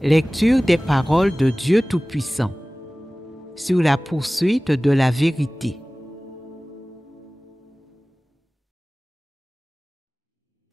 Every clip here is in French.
Lecture des paroles de Dieu Tout-Puissant sur la poursuite de la vérité.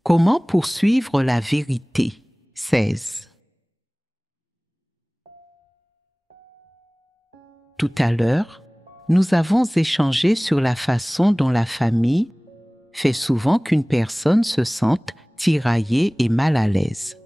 Comment poursuivre la vérité? 16. Tout à l'heure, nous avons échangé sur la façon dont la famille fait souvent qu'une personne se sente tiraillée et mal à l'aise.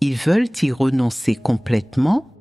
Ils veulent y renoncer complètement,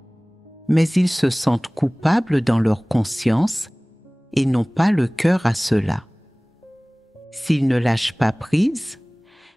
mais ils se sentent coupables dans leur conscience et n'ont pas le cœur à cela. S'ils ne lâchent pas prise,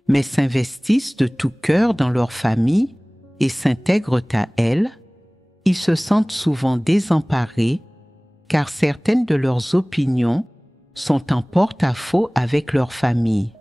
mais s'investissent de tout cœur dans leur famille et s'intègrent à elle, ils se sentent souvent désemparés car certaines de leurs opinions sont en porte-à-faux avec leur famille.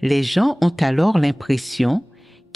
Les gens ont alors l'impression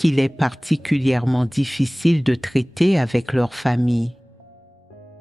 est particulièrement difficile de traiter avec leur famille.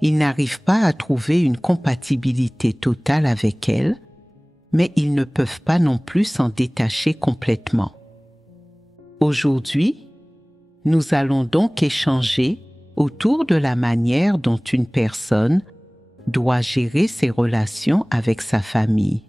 Ils n'arrivent pas à trouver une compatibilité totale avec elle, mais ils ne peuvent pas non plus s'en détacher complètement. Aujourd'hui, nous allons donc échanger autour de la manière dont une personne doit gérer ses relations avec sa famille.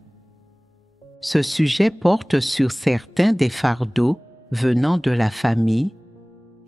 Ce sujet porte sur certains des fardeaux venant de la famille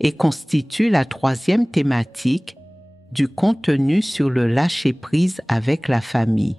et constitue la troisième thématique du contenu sur le lâcher-prise avec la famille.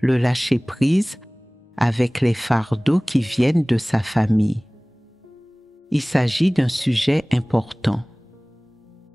Le lâcher-prise avec les fardeaux qui viennent de sa famille. Il s'agit d'un sujet important.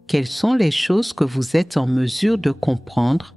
Quelles sont les choses que vous êtes en mesure de comprendre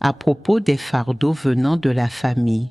à propos des fardeaux venant de la famille?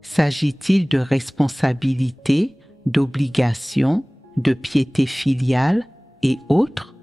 S'agit-il de responsabilités, d'obligations, de piété filiale et autres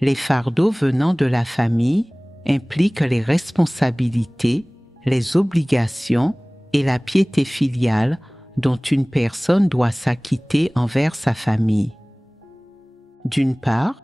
Les fardeaux venant de la famille impliquent les responsabilités, les obligations et la piété filiale dont une personne doit s'acquitter envers sa famille. D'une part,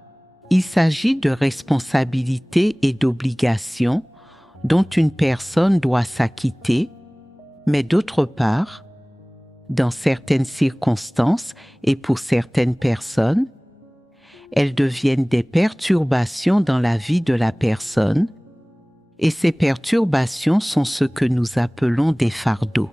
il s'agit de responsabilités et d'obligations dont une personne doit s'acquitter, mais d'autre part, dans certaines circonstances et pour certaines personnes, elles deviennent des perturbations dans la vie de la personne, et ces perturbations sont ce que nous appelons des fardeaux.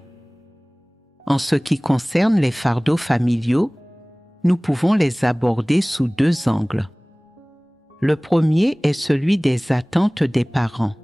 En ce qui concerne les fardeaux familiaux, nous pouvons les aborder sous deux angles. Le premier est celui des attentes des parents.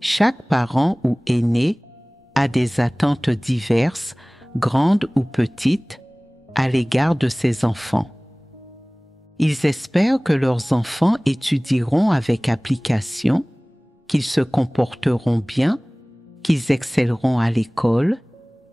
Chaque parent ou aîné a des attentes diverses, grandes ou petites, à l'égard de ses enfants. Ils espèrent que leurs enfants étudieront avec application, qu'ils se comporteront bien, qu'ils excelleront à l'école,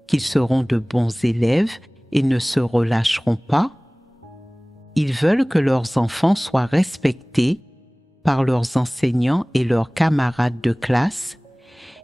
qu'ils seront de bons élèves et ne se relâcheront pas, ils veulent que leurs enfants soient respectés par leurs enseignants et leurs camarades de classe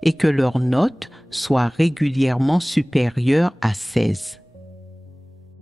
et que leurs notes soient régulièrement supérieures à 16.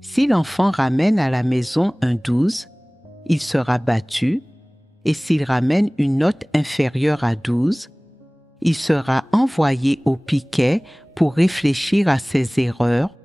Si l'enfant ramène à la maison un 12, il sera battu et s'il ramène une note inférieure à 12, il sera envoyé au piquet pour réfléchir à ses erreurs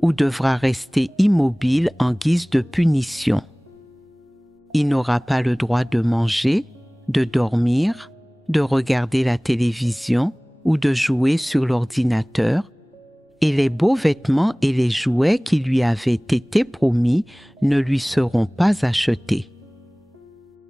ou devra rester immobile en guise de punition. Il n'aura pas le droit de manger, de dormir, de regarder la télévision ou de jouer sur l'ordinateur, et les beaux vêtements et les jouets qui lui avaient été promis ne lui seront pas achetés.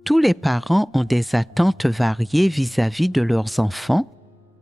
Tous les parents ont des attentes variées vis-à-vis -vis de leurs enfants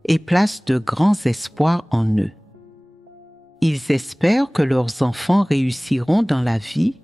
et placent de grands espoirs en eux. Ils espèrent que leurs enfants réussiront dans la vie,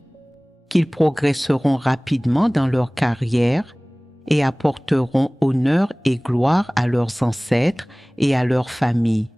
qu'ils progresseront rapidement dans leur carrière et apporteront honneur et gloire à leurs ancêtres et à leur famille.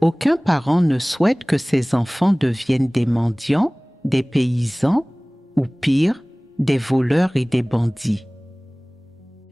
Aucun parent ne souhaite que ses enfants deviennent des mendiants, des paysans ou pire, des voleurs et des bandits.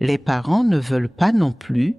Les parents ne veulent pas non plus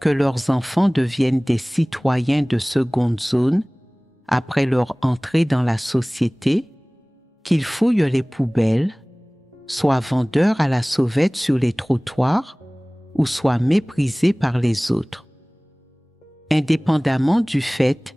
que leurs enfants deviennent des citoyens de seconde zone après leur entrée dans la société, qu'ils fouillent les poubelles, soient vendeurs à la sauvette sur les trottoirs ou soient méprisés par les autres. Indépendamment du fait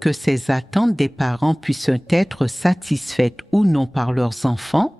que ces attentes des parents puissent être satisfaites ou non par leurs enfants,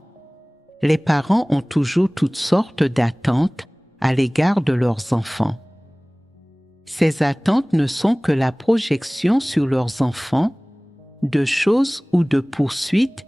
les parents ont toujours toutes sortes d'attentes à l'égard de leurs enfants. Ces attentes ne sont que la projection sur leurs enfants de choses ou de poursuites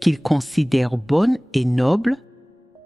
qu'ils considèrent bonnes et nobles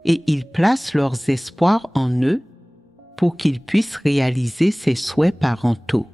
et ils placent leurs espoirs en eux pour qu'ils puissent réaliser ces souhaits parentaux.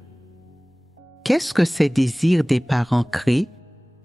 Qu'est-ce que ces désirs des parents créent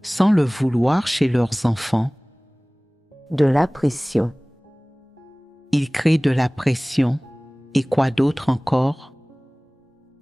sans le vouloir chez leurs enfants? De la pression. Ils créent de la pression et quoi d'autre encore?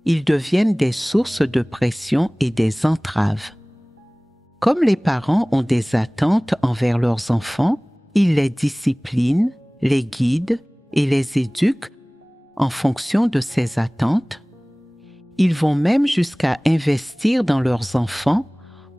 Ils deviennent des sources de pression et des entraves. Comme les parents ont des attentes envers leurs enfants, ils les disciplinent, les guident et les éduquent en fonction de ces attentes. Ils vont même jusqu'à investir dans leurs enfants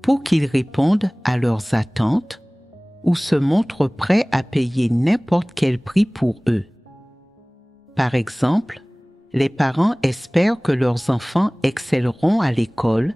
pour qu'ils répondent à leurs attentes ou se montrent prêts à payer n'importe quel prix pour eux. Par exemple, les parents espèrent que leurs enfants excelleront à l'école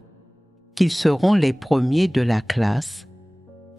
qu'ils seront les premiers de la classe,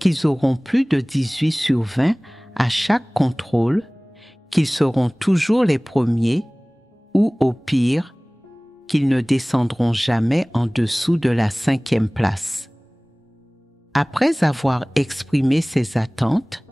qu'ils auront plus de 18 sur 20 à chaque contrôle, qu'ils seront toujours les premiers ou au pire, qu'ils ne descendront jamais en dessous de la cinquième place. Après avoir exprimé ces attentes,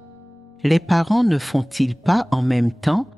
les parents ne font-ils pas en même temps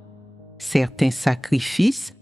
certains sacrifices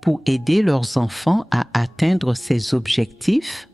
pour aider leurs enfants à atteindre ces objectifs?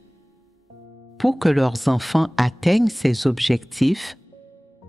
Pour que leurs enfants atteignent ces objectifs,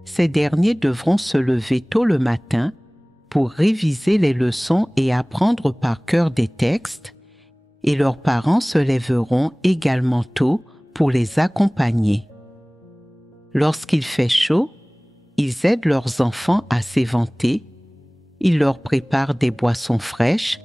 ces derniers devront se lever tôt le matin pour réviser les leçons et apprendre par cœur des textes, et leurs parents se lèveront également tôt pour les accompagner. Lorsqu'il fait chaud, ils aident leurs enfants à s'éventer, ils leur préparent des boissons fraîches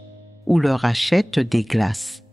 ou leur achètent des glaces.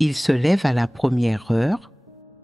Ils se lèvent à la première heure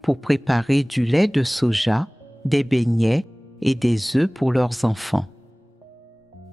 pour préparer du lait de soja, des beignets et des œufs pour leurs enfants.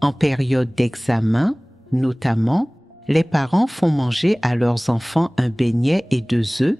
En période d'examen, notamment, les parents font manger à leurs enfants un beignet et deux œufs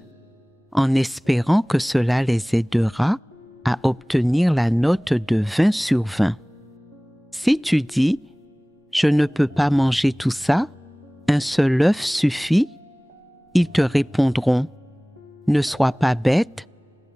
en espérant que cela les aidera à obtenir la note de 20 sur 20. Si tu dis ⁇ Je ne peux pas manger tout ça, un seul œuf suffit ⁇ ils te répondront ne sois pas bête,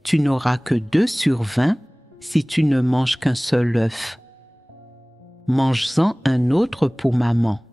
tu n'auras que deux sur vingt si tu ne manges qu'un seul œuf. Mange-en un autre pour maman.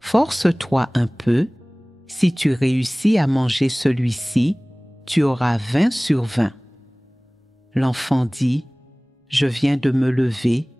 Force-toi un peu, si tu réussis à manger celui-ci, tu auras vingt sur vingt. L'enfant dit, Je viens de me lever,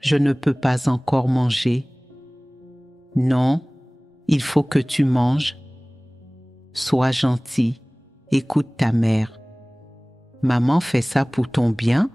je ne peux pas encore manger. Non, il faut que tu manges. Sois gentil écoute ta mère. Maman fait ça pour ton bien,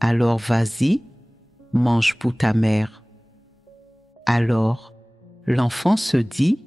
alors vas-y, mange pour ta mère. Alors, l'enfant se dit,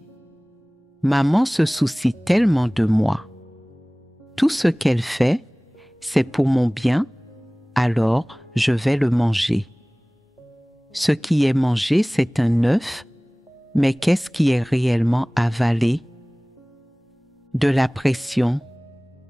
Maman se soucie tellement de moi. Tout ce qu'elle fait, c'est pour mon bien, alors je vais le manger. Ce qui est mangé, c'est un œuf, mais qu'est-ce qui est réellement avalé? De la pression,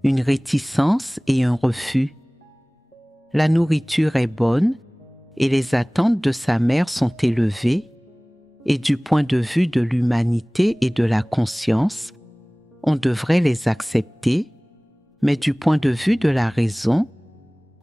une réticence et un refus. La nourriture est bonne et les attentes de sa mère sont élevées et du point de vue de l'humanité et de la conscience, on devrait les accepter, mais du point de vue de la raison,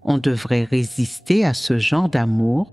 on devrait résister à ce genre d'amour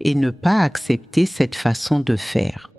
et ne pas accepter cette façon de faire.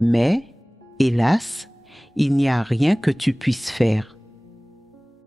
Mais, hélas, il n'y a rien que tu puisses faire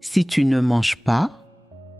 si tu ne manges pas,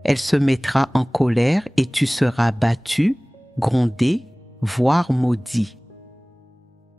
elle se mettra en colère et tu seras battu, grondé, voire maudit.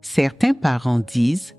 Certains parents disent,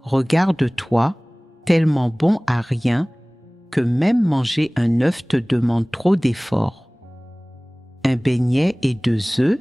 Regarde-toi, tellement bon à rien que même manger un œuf te demande trop d'efforts. Un beignet et deux œufs,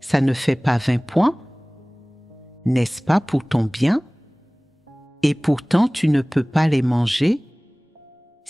ça ne fait pas vingt points? N'est-ce pas pour ton bien? Et pourtant tu ne peux pas les manger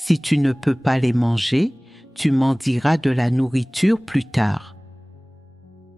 si tu ne peux pas les manger, tu m'en diras de la nourriture plus tard.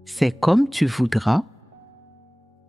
C'est comme tu voudras.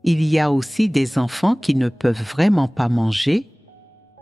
Il y a aussi des enfants qui ne peuvent vraiment pas manger,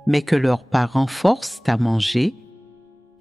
mais que leurs parents forcent à manger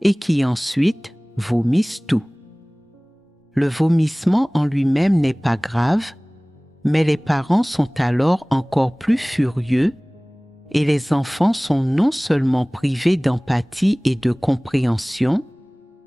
et qui ensuite vomissent tout. Le vomissement en lui-même n'est pas grave, mais les parents sont alors encore plus furieux et les enfants sont non seulement privés d'empathie et de compréhension,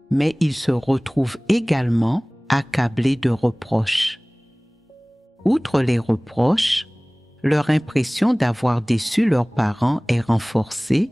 mais ils se retrouvent également accablés de reproches. Outre les reproches, leur impression d'avoir déçu leurs parents est renforcée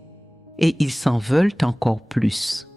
et ils s'en veulent encore plus.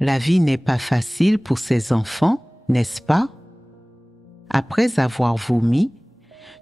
La vie n'est pas facile pour ces enfants, n'est-ce pas? Après avoir vomi,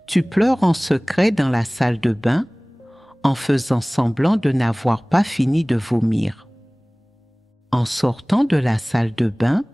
tu pleures en secret dans la salle de bain en faisant semblant de n'avoir pas fini de vomir. En sortant de la salle de bain,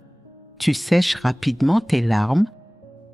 tu sèches rapidement tes larmes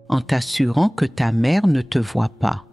en t'assurant que ta mère ne te voit pas.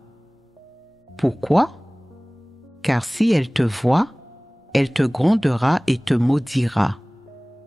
Pourquoi? Car si elle te voit, elle te grondera et te maudira.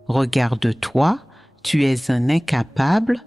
Regarde-toi, tu es un incapable.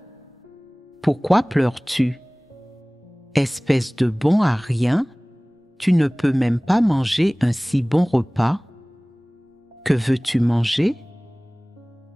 Pourquoi pleures-tu? Espèce de bon à rien, tu ne peux même pas manger un si bon repas. Que veux-tu manger?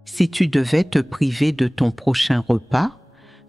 Si tu devais te priver de ton prochain repas,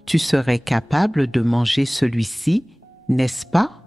tu serais capable de manger celui-ci, n'est-ce pas?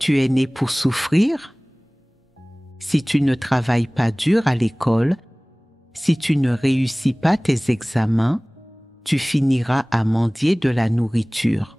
Tu es né pour souffrir Si tu ne travailles pas dur à l'école, si tu ne réussis pas tes examens, tu finiras à mendier de la nourriture.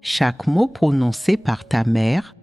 Chaque mot prononcé par ta mère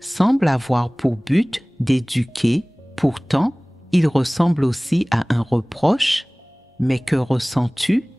semble avoir pour but d'éduquer, pourtant il ressemble aussi à un reproche, mais que ressens-tu?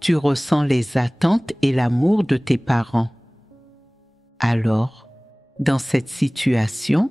Tu ressens les attentes et l'amour de tes parents. Alors, dans cette situation,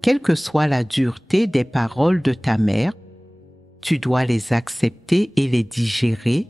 quelle que soit la dureté des paroles de ta mère, tu dois les accepter et les digérer,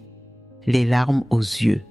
les larmes aux yeux.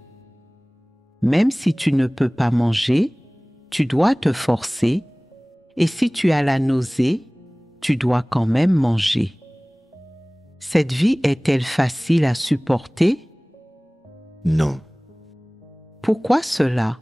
Même si tu ne peux pas manger, tu dois te forcer, et si tu as la nausée, tu dois quand même manger. Cette vie est-elle facile à supporter? Non. Pourquoi cela?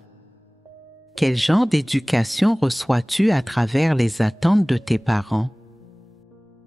Quel genre d'éducation reçois-tu à travers les attentes de tes parents?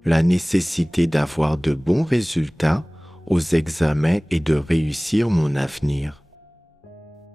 La nécessité d'avoir de bons résultats aux examens et de réussir mon avenir.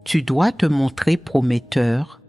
Tu dois te montrer prometteur,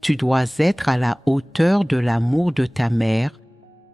tu dois être à la hauteur de l'amour de ta mère,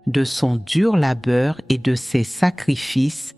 de son dur labeur et de ses sacrifices.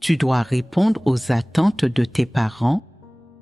Tu dois répondre aux attentes de tes parents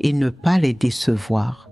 et ne pas les décevoir.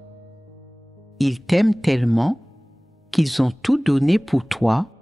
Ils t'aiment tellement qu'ils ont tout donné pour toi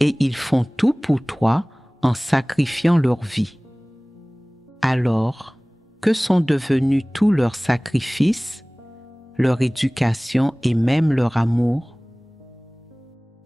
et ils font tout pour toi en sacrifiant leur vie. Alors, que sont devenus tous leurs sacrifices, leur éducation et même leur amour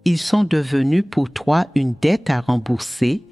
Ils sont devenus pour toi une dette à rembourser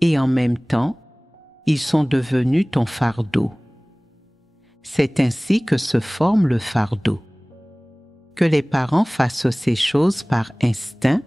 et en même temps, ils sont devenus ton fardeau. C'est ainsi que se forme le fardeau que les parents fassent ces choses par instinct,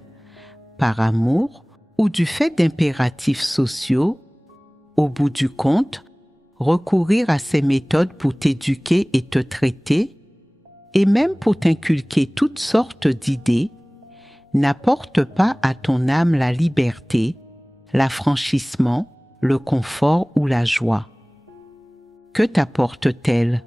par amour ou du fait d'impératifs sociaux, au bout du compte, recourir à ces méthodes pour t'éduquer et te traiter, et même pour t'inculquer toutes sortes d'idées, n'apporte pas à ton âme la liberté, l'affranchissement, le confort ou la joie. Que t'apporte-t-elle?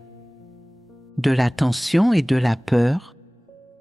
De la tension et de la peur,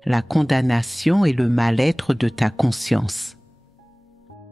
la condamnation et le mal-être de ta conscience.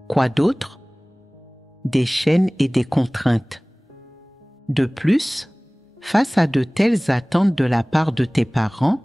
Quoi d'autre? Des chaînes et des contraintes. De plus, face à de telles attentes de la part de tes parents,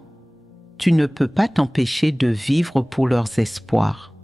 tu ne peux pas t'empêcher de vivre pour leurs espoirs.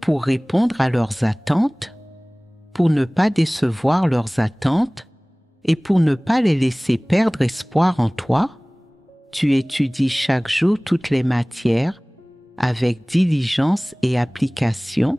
Pour répondre à leurs attentes, pour ne pas décevoir leurs attentes et pour ne pas les laisser perdre espoir en toi, tu étudies chaque jour toutes les matières avec diligence et application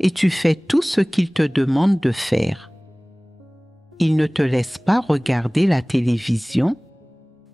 et tu fais tout ce qu'il te demande de faire. Il ne te laisse pas regarder la télévision,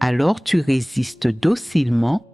alors tu résistes docilement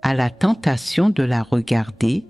à la tentation de la regarder,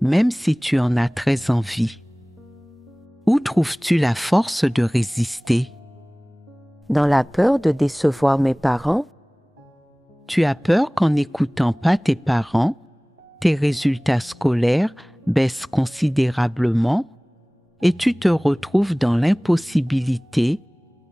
même si tu en as très envie. Où trouves-tu la force de résister? Dans la peur de décevoir mes parents. Tu as peur qu'en n'écoutant pas tes parents, tes résultats scolaires baissent considérablement? Et tu te retrouves dans l'impossibilité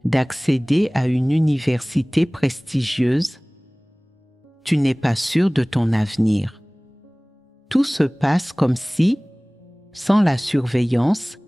d'accéder à une université prestigieuse, tu n'es pas sûr de ton avenir. Tout se passe comme si, sans la surveillance,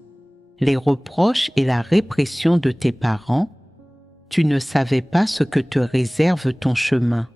les reproches et la répression de tes parents, tu ne savais pas ce que te réserve ton chemin.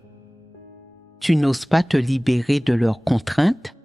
Tu n'oses pas te libérer de leurs contraintes,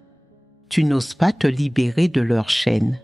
tu n'oses pas te libérer de leurs chaînes.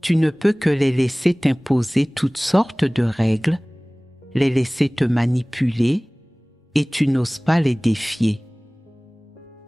Tu ne peux que les laisser t'imposer toutes sortes de règles, les laisser te manipuler, et tu n'oses pas les défier.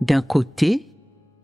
D'un côté,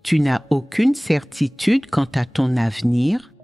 tu n'as aucune certitude quant à ton avenir,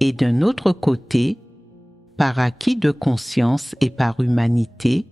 et d'un autre côté, par acquis de conscience et par humanité,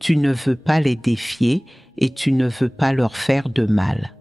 tu ne veux pas les défier et tu ne veux pas leur faire de mal.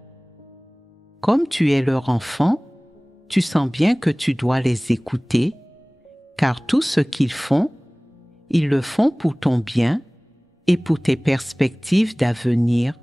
Comme tu es leur enfant, tu sens bien que tu dois les écouter, car tout ce qu'ils font, ils le font pour ton bien et pour tes perspectives d'avenir,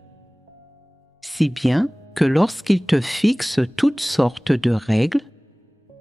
si bien que lorsqu'ils te fixent toutes sortes de règles,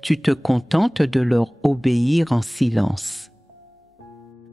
tu te contentes de leur obéir en silence.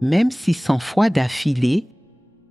Même si cent fois d'affilée,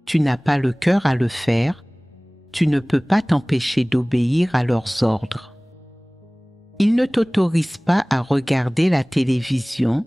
tu n'as pas le cœur à le faire, tu ne peux pas t'empêcher d'obéir à leurs ordres. Ils ne t'autorisent pas à regarder la télévision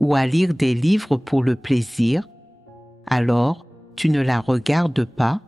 ou à lire des livres pour le plaisir, alors tu ne la regardes pas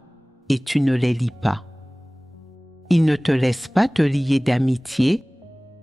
et tu ne les lis pas. Ils ne te laissent pas te lier d'amitié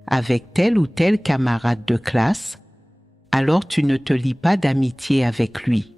avec tel ou tel camarade de classe, alors tu ne te lis pas d'amitié avec lui.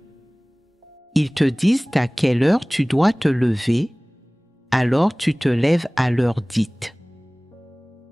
Ils te disent à quelle heure tu dois te lever, alors tu te lèves à l'heure dite.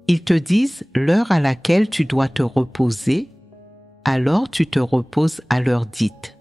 Ils te disent l'heure à laquelle tu dois te reposer, alors tu te reposes à l'heure dite.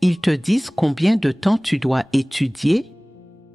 Ils te disent combien de temps tu dois étudier,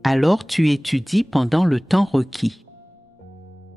alors tu étudies pendant le temps requis.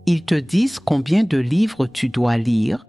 Ils te disent combien de livres tu dois lire,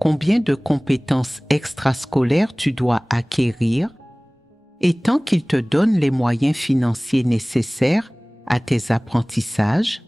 combien de compétences extrascolaires tu dois acquérir, et tant qu'ils te donnent les moyens financiers nécessaires à tes apprentissages,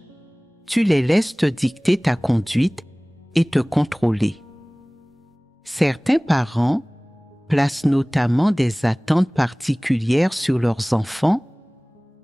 tu les laisses te dicter ta conduite et te contrôler. Certains parents placent notamment des attentes particulières sur leurs enfants.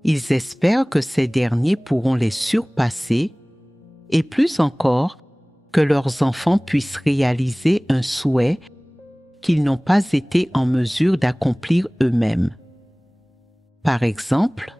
Ils espèrent que ces derniers pourront les surpasser et plus encore que leurs enfants puissent réaliser un souhait qu'ils n'ont pas été en mesure d'accomplir eux-mêmes. Par exemple,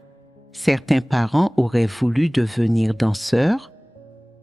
certains parents auraient voulu devenir danseurs,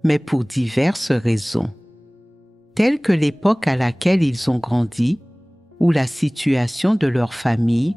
mais pour diverses raisons, telles que l'époque à laquelle ils ont grandi ou la situation de leur famille,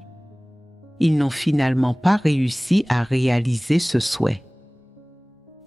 ils n'ont finalement pas réussi à réaliser ce souhait.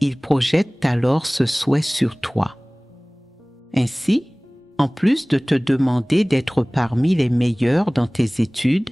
Ils projettent alors ce souhait sur toi. Ainsi, en plus de te demander d'être parmi les meilleurs dans tes études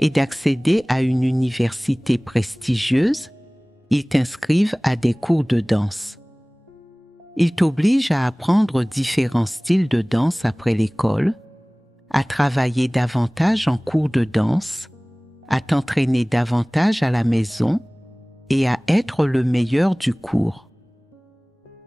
et d'accéder à une université prestigieuse, ils t'inscrivent à des cours de danse. Ils t'obligent à apprendre différents styles de danse après l'école, à travailler davantage en cours de danse, à t'entraîner davantage à la maison et à être le meilleur du cours.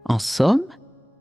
En somme,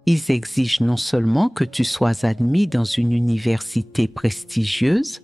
ils exigent non seulement que tu sois admis dans une université prestigieuse,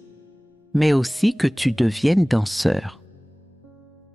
mais aussi que tu deviennes danseur.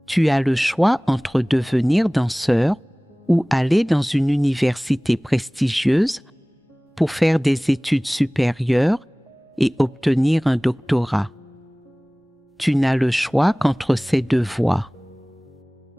Tu as le choix entre devenir danseur ou aller dans une université prestigieuse pour faire des études supérieures et obtenir un doctorat. Tu n'as le choix qu'entre ces deux voies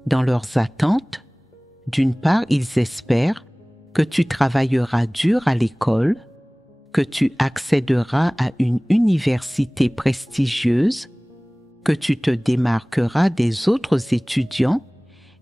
dans leurs attentes, d'une part, ils espèrent que tu travailleras dur à l'école, que tu accéderas à une université prestigieuse, que tu te démarqueras des autres étudiants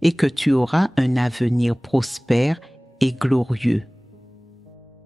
et que tu auras un avenir prospère et glorieux.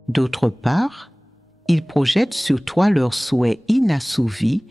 D'autre part, ils projettent sur toi leurs souhaits inassouvis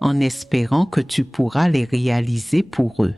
en espérant que tu pourras les réaliser pour eux.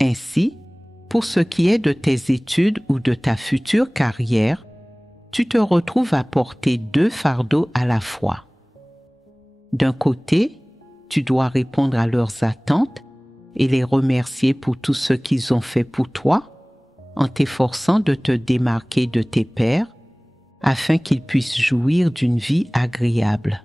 Ainsi, pour ce qui est de tes études ou de ta future carrière, tu te retrouves à porter deux fardeaux à la fois. D'un côté, tu dois répondre à leurs attentes et les remercier pour tout ce qu'ils ont fait pour toi en t'efforçant de te démarquer de tes pères afin qu'ils puissent jouir d'une vie agréable.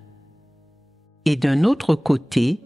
Et d'un autre côté,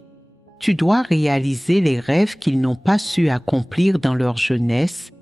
tu dois réaliser les rêves qu'ils n'ont pas su accomplir dans leur jeunesse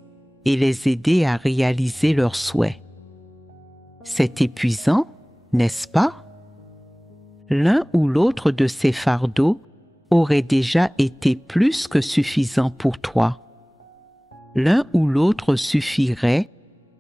et les aider à réaliser leurs souhaits. C'est épuisant, n'est-ce pas? L'un ou l'autre de ces fardeaux aurait déjà été plus que suffisant pour toi. L'un ou l'autre suffirait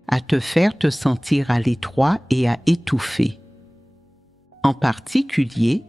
à te faire te sentir à l'étroit et à étouffer. En particulier,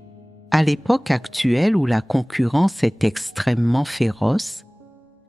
à l'époque actuelle où la concurrence est extrêmement féroce,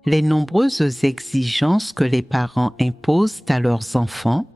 les nombreuses exigences que les parents imposent à leurs enfants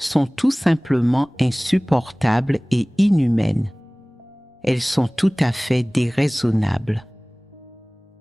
sont tout simplement insupportables et inhumaines. Elles sont tout à fait déraisonnables.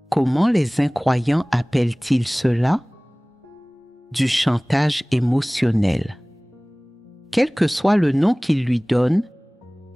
Comment les incroyants appellent-ils cela? Du chantage émotionnel. Quel que soit le nom qu'ils lui donnent,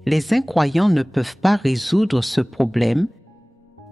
les incroyants ne peuvent pas résoudre ce problème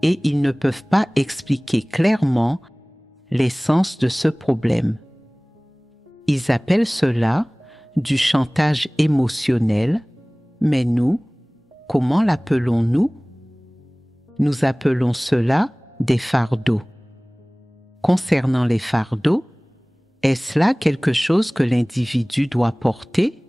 et ils ne peuvent pas expliquer clairement l'essence de ce problème. Ils appellent cela du chantage émotionnel, mais nous, comment l'appelons-nous? Nous appelons cela des fardeaux. Concernant les fardeaux, est-ce là quelque chose que l'individu doit porter?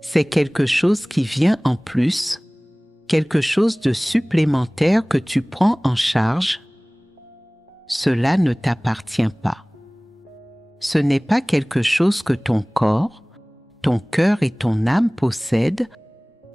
C'est quelque chose qui vient en plus, quelque chose de supplémentaire que tu prends en charge. Cela ne t'appartient pas. Ce n'est pas quelque chose que ton corps, ton cœur et ton âme possèdent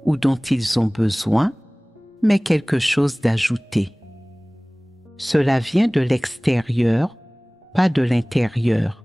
ou dont ils ont besoin, mais quelque chose d'ajouté. Cela vient de l'extérieur, pas de l'intérieur.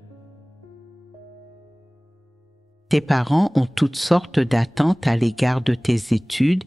Tes parents ont toutes sortes d'attentes à l'égard de tes études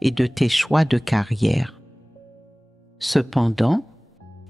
et de tes choix de carrière. Cependant,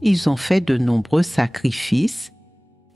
ils ont fait de nombreux sacrifices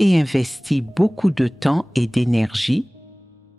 et investi beaucoup de temps et d'énergie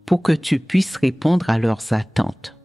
pour que tu puisses répondre à leurs attentes.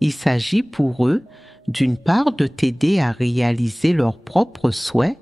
Il s'agit pour eux d'une part de t'aider à réaliser leurs propres souhaits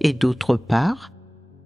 et d'autre part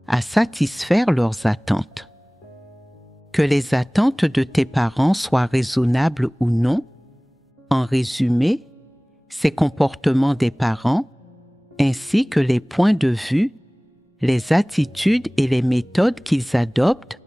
à satisfaire leurs attentes que les attentes de tes parents soient raisonnables ou non, en résumé, ces comportements des parents, ainsi que les points de vue, les attitudes et les méthodes qu'ils adoptent,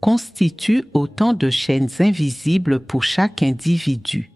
constituent autant de chaînes invisibles pour chaque individu.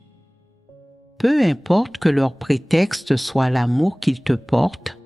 Peu importe que leur prétexte soit l'amour qu'ils te portent,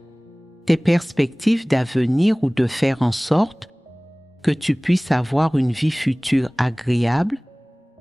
tes perspectives d'avenir ou de faire en sorte que tu puisses avoir une vie future agréable,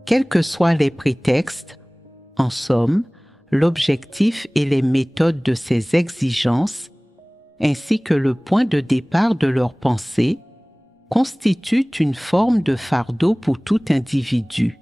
quels que soient les prétextes, en somme, l'objectif et les méthodes de ces exigences, ainsi que le point de départ de leur pensée, constituent une forme de fardeau pour tout individu.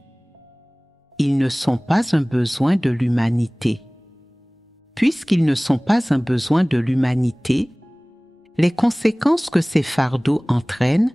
Ils ne sont pas un besoin de l'humanité. Puisqu'ils ne sont pas un besoin de l'humanité, les conséquences que ces fardeaux entraînent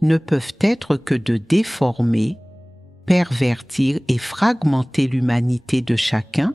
ne peuvent être que de déformer, pervertir et fragmenter l'humanité de chacun,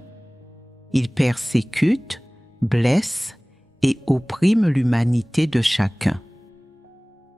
ils persécutent, blessent et oppriment l'humanité de chacun.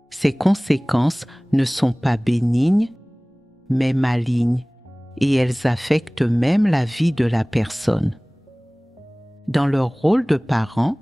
Ces conséquences ne sont pas bénignes, mais malignes, et elles affectent même la vie de la personne. Dans leur rôle de parents,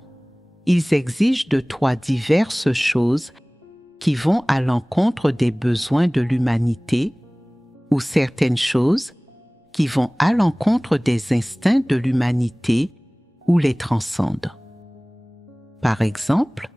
ils exigent de toi diverses choses qui vont à l'encontre des besoins de l'humanité ou certaines choses qui vont à l'encontre des instincts de l'humanité ou les transcendent. Par exemple,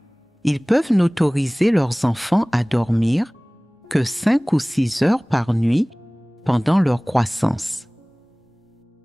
ils peuvent n'autoriser leurs enfants à dormir que 5 ou 6 heures par nuit pendant leur croissance.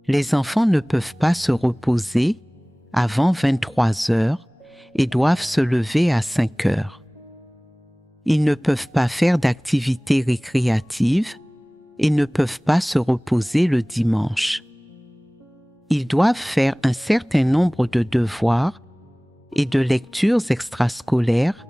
Les enfants ne peuvent pas se reposer avant 23 heures et doivent se lever à 5 heures ils ne peuvent pas faire d'activités récréatives et ne peuvent pas se reposer le dimanche. Ils doivent faire un certain nombre de devoirs et de lectures extrascolaires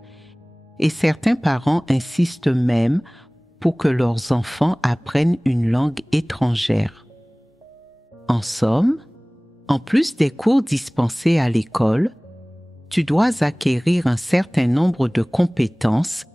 et certains parents insistent même pour que leurs enfants apprennent une langue étrangère. En somme, En plus des cours dispensés à l'école, tu dois acquérir un certain nombre de compétences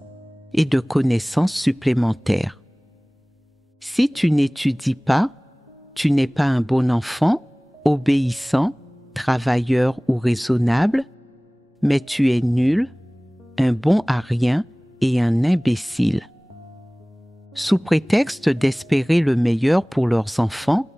et de connaissances supplémentaires. Si tu n'étudies pas, tu n'es pas un bon enfant, obéissant, travailleur ou raisonnable, mais tu es nul, un bon à rien et un imbécile. Sous prétexte d'espérer le meilleur pour leurs enfants,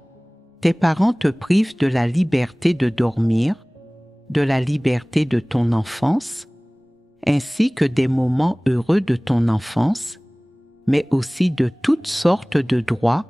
tes parents te privent de la liberté de dormir, de la liberté de ton enfance, ainsi que des moments heureux de ton enfance, mais aussi de toutes sortes de droits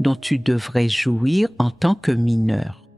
dont tu devrais jouir en tant que mineur.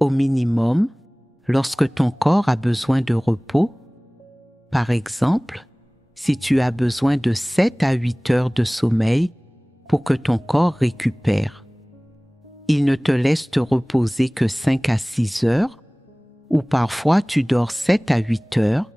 Au minimum, lorsque ton corps a besoin de repos, par exemple, si tu as besoin de 7 à 8 heures de sommeil pour que ton corps récupère. Il ne te laisse te reposer que 5 à 6 heures, ou parfois tu dors 7 à 8 heures,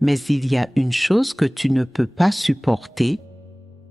mais il y a une chose que tu ne peux pas supporter,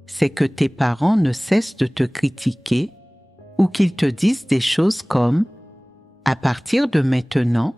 c'est que tes parents ne cessent de te critiquer ou qu'ils te disent des choses comme ⁇ À partir de maintenant,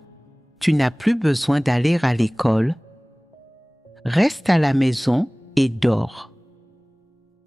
tu n'as plus besoin d'aller à l'école, reste à la maison et dors.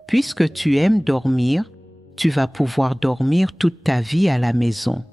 Puisque tu aimes dormir, tu vas pouvoir dormir toute ta vie à la maison.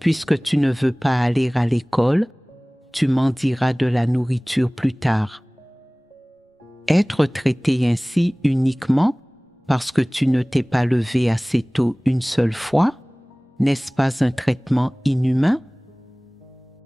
Puisque tu ne veux pas aller à l'école, tu m'en diras de la nourriture plus tard. Être traité ainsi uniquement parce que tu ne t'es pas levé assez tôt une seule fois, n'est-ce pas un traitement inhumain?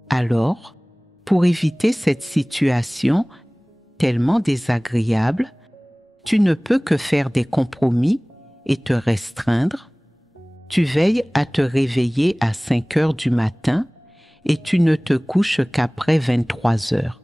Alors, pour éviter cette situation tellement désagréable, tu ne peux que faire des compromis et te restreindre. Tu veilles à te réveiller à 5 heures du matin et tu ne te couches qu'après 23 heures.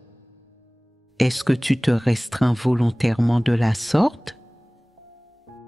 Est-ce que tu te restreins volontairement de la sorte?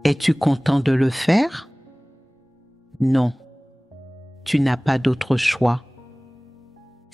Es-tu content de le faire? Non, tu n'as pas d'autre choix.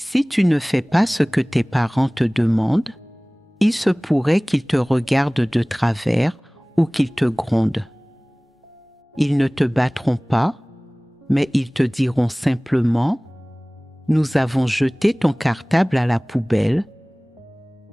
Si tu ne fais pas ce que tes parents te demandent, il se pourrait qu'ils te regardent de travers ou qu'ils te grondent. Ils ne te battront pas, mais ils te diront simplement Nous avons jeté ton cartable à la poubelle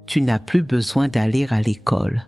tu n'as plus besoin d'aller à l'école.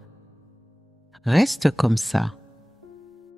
Reste comme ça.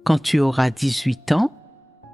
Quand tu auras 18 ans,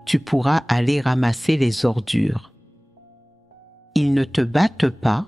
tu pourras aller ramasser les ordures. Ils ne te battent pas,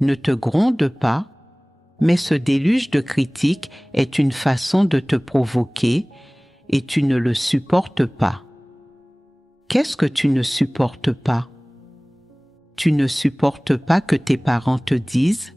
ne te grondent pas, mais ce déluge de critiques est une façon de te provoquer et tu ne le supportes pas. Qu'est-ce que tu ne supportes pas? Tu ne supportes pas que tes parents te disent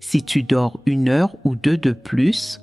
si tu dors une heure ou deux de plus,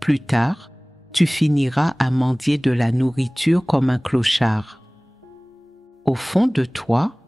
plus tard, tu finiras à mendier de la nourriture comme un clochard. Au fond de toi,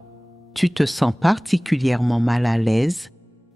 tu te sens particulièrement mal à l'aise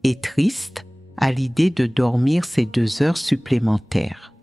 et triste à l'idée de dormir ces deux heures supplémentaires.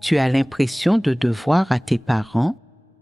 Tu as l'impression de devoir à tes parents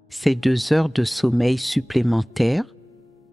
ces deux heures de sommeil supplémentaires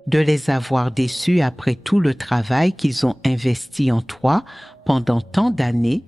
de les avoir déçus après tout le travail qu'ils ont investi en toi pendant tant d'années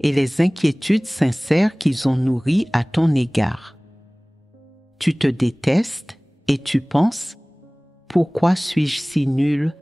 et les inquiétudes sincères qu'ils ont nourries à ton égard. Tu te détestes et tu penses Pourquoi suis-je si nul?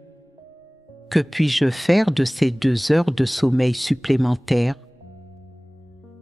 Que puis-je faire de ces deux heures de sommeil supplémentaires?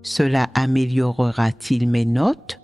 Cela améliorera-t-il mes notes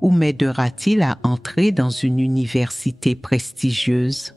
ou m'aidera-t-il à entrer dans une université prestigieuse?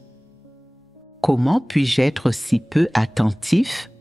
Comment puis-je être si peu attentif?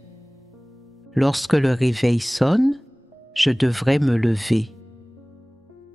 Lorsque le réveil sonne, je devrais me lever.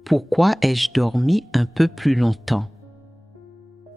Pourquoi ai-je dormi un peu plus longtemps?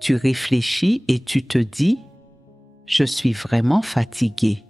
Tu réfléchis et tu te dis, je suis vraiment fatigué.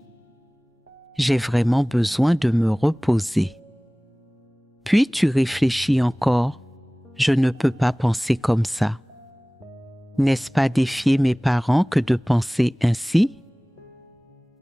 J'ai vraiment besoin de me reposer. Puis tu réfléchis encore je ne peux pas penser comme ça. N'est-ce pas défier mes parents que de penser ainsi?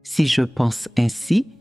Si je pense ainsi,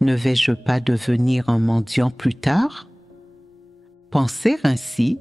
ne vais-je pas devenir un mendiant plus tard? Penser ainsi,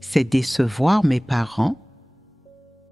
c'est décevoir mes parents.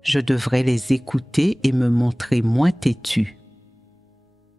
Je devrais les écouter et me montrer moins têtu.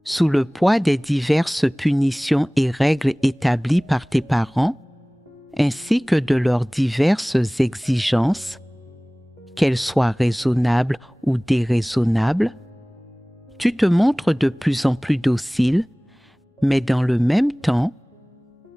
Sous le poids des diverses punitions et règles établies par tes parents, ainsi que de leurs diverses exigences, qu'elle soit raisonnable ou déraisonnable. Tu te montres de plus en plus docile, mais dans le même temps,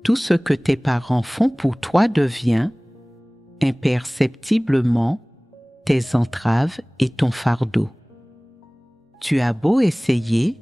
tout ce que tes parents font pour toi devient, imperceptiblement, tes entraves et ton fardeau. Tu as beau essayer,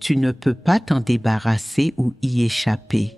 tu ne peux pas t'en débarrasser ou y échapper.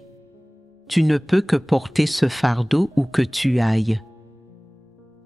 Tu ne peux que porter ce fardeau où que tu ailles.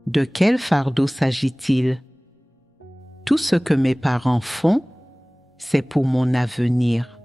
De quel fardeau s'agit-il? Tout ce que mes parents font, c'est pour mon avenir.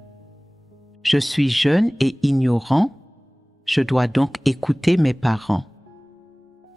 Je suis jeune et ignorant, je dois donc écouter mes parents.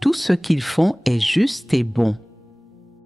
Tout ce qu'ils font est juste et bon.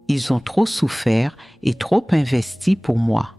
Ils ont trop souffert et trop investi pour moi.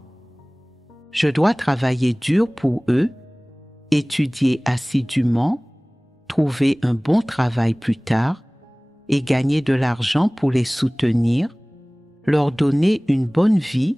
Je dois travailler dur pour eux, étudier assidûment, trouver un bon travail plus tard et gagner de l'argent pour les soutenir, leur donner une bonne vie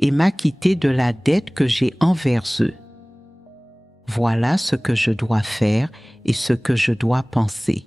et m'acquitter de la dette que j'ai envers eux. Voilà ce que je dois faire et ce que je dois penser.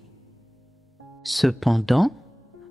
Cependant,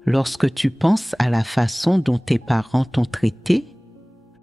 lorsque tu penses à la façon dont tes parents t'ont traité,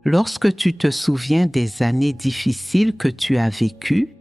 lorsque tu te souviens des années difficiles que tu as vécues,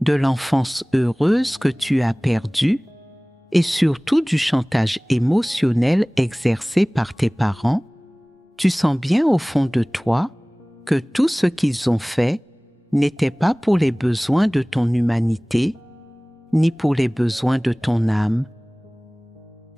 de l'enfance heureuse que tu as perdue, et surtout du chantage émotionnel exercé par tes parents, tu sens bien au fond de toi que tout ce qu'ils ont fait n'était pas pour les besoins de ton humanité, ni pour les besoins de ton âme.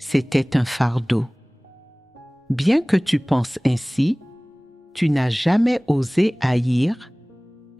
C'était un fardeau. Bien que tu penses ainsi, tu n'as jamais osé haïr,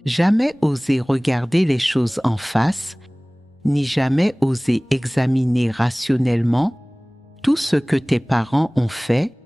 jamais osé regarder les choses en face, ni jamais osé examiner rationnellement tout ce que tes parents ont fait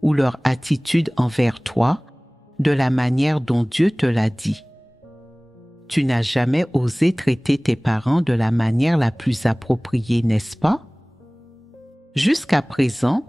ou leur attitude envers toi de la manière dont Dieu te l'a dit. Tu n'as jamais osé traiter tes parents de la manière la plus appropriée, n'est-ce pas? Jusqu'à présent,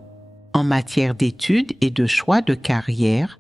en matière d'études et de choix de carrière,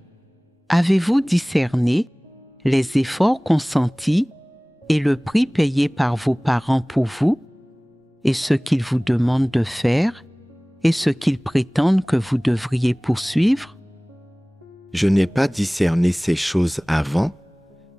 avez-vous discerné les efforts consentis et le prix payé par vos parents pour vous, et ce qu'ils vous demandent de faire, et ce qu'ils prétendent que vous devriez poursuivre? Je n'ai pas discerné ces choses avant,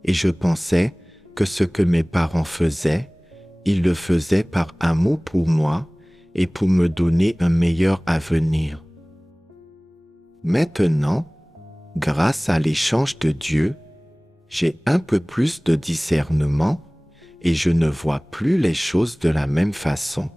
et je pensais que ce que mes parents faisaient, ils le faisaient par amour pour moi et pour me donner un meilleur avenir. Maintenant, grâce à l'échange de Dieu, j'ai un peu plus de discernement et je ne vois plus les choses de la même façon.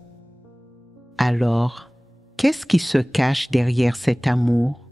Alors, qu'est-ce qui se cache derrière cet amour?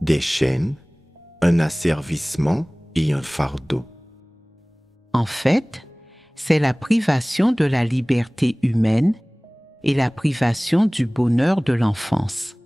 Des chaînes, un asservissement et un fardeau. En fait, c'est la privation de la liberté humaine et la privation du bonheur de l'enfance.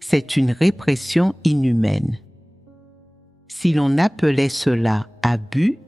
C'est une répression inhumaine. Si l'on appelait cela abus,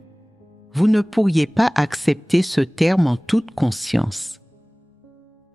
vous ne pourriez pas accepter ce terme en toute conscience.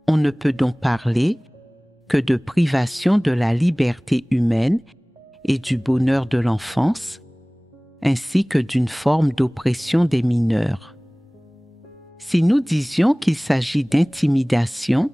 On ne peut donc parler que de privation de la liberté humaine et du bonheur de l'enfance, ainsi que d'une forme d'oppression des mineurs. Si nous disions qu'il s'agit d'intimidation,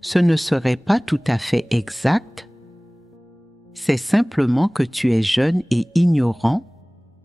ce ne serait pas tout à fait exact c'est simplement que tu es jeune et ignorant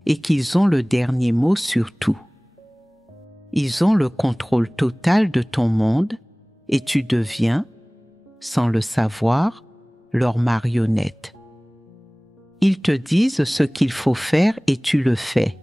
et qu'ils ont le dernier mot sur tout. Ils ont le contrôle total de ton monde et tu deviens, sans le savoir, leur marionnette. Ils te disent ce qu'il faut faire et tu le fais.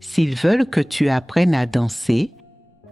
S'ils veulent que tu apprennes à danser,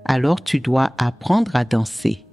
alors tu dois apprendre à danser.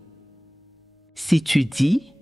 Si tu dis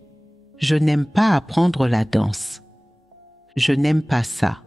je n'aime pas apprendre la danse. Je n'aime pas ça.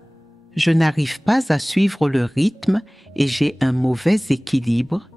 Je n'arrive pas à suivre le rythme et j'ai un mauvais équilibre.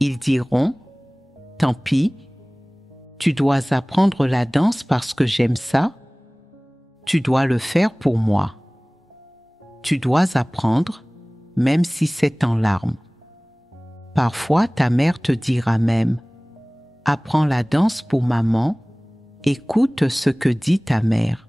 Ils diront, tant pis, tu dois apprendre la danse parce que j'aime ça. Tu dois le faire pour moi. Tu dois apprendre, même si c'est en larmes. Parfois, ta mère te dira même, apprends la danse pour maman écoute ce que dit ta mère.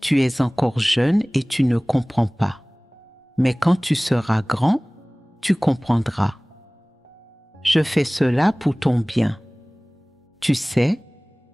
Tu es encore jeune et tu ne comprends pas. Mais quand tu seras grand, tu comprendras. Je fais cela pour ton bien. Tu sais,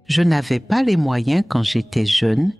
Je n'avais pas les moyens quand j'étais jeune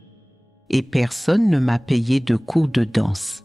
et personne ne m'a payé de cours de danse.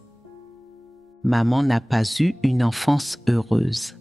Maman n'a pas eu une enfance heureuse.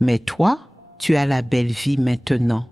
Mais toi, tu as la belle vie maintenant.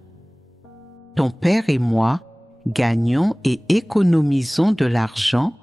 Ton père et moi gagnons et économisons de l'argent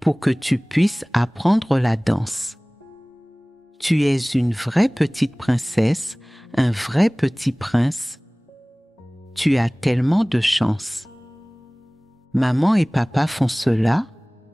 pour que tu puisses apprendre la danse. Tu es une vraie petite princesse, un vrai petit prince. Tu as tellement de chance. Maman et papa font cela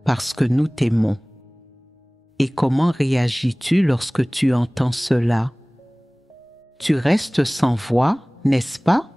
parce que nous t'aimons. Et comment réagis-tu lorsque tu entends cela? Tu restes sans voix, n'est-ce pas?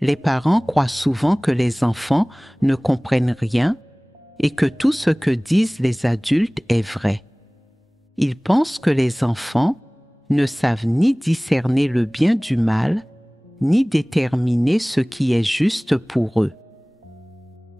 Les parents croient souvent que les enfants ne comprennent rien et que tout ce que disent les adultes est vrai. Ils pensent que les enfants ne savent ni discerner le bien du mal, ni déterminer ce qui est juste pour eux.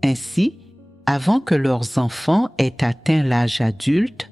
Ainsi, avant que leurs enfants aient atteint l'âge adulte,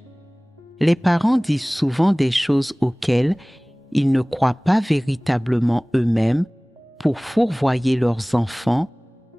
les parents disent souvent des choses auxquelles ils ne croient pas véritablement eux-mêmes pour fourvoyer leurs enfants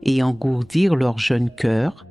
et engourdir leur jeune cœur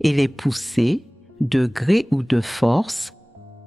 et les pousser, de gré ou de force,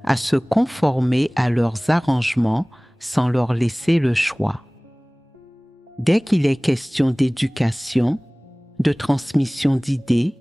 à se conformer à leurs arrangements sans leur laisser le choix. Dès qu'il est question d'éducation, de transmission d'idées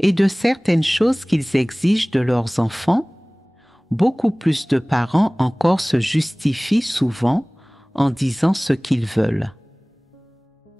et de certaines choses qu'ils exigent de leurs enfants, beaucoup plus de parents encore se justifient souvent en disant ce qu'ils veulent.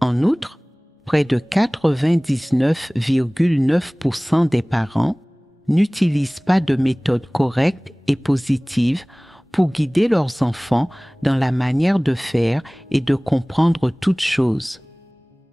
En outre, près de 99,9% des parents n'utilisent pas de méthode correcte et positive pour guider leurs enfants dans la manière de faire et de comprendre toutes choses.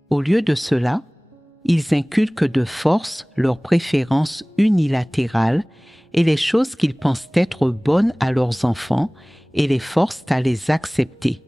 Au lieu de cela, ils inculquent de force leurs préférences unilatérales et les choses qu'ils pensent être bonnes à leurs enfants et les forcent à les accepter.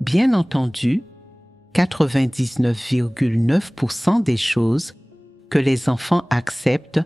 Bien entendu, 99,9% des choses que les enfants acceptent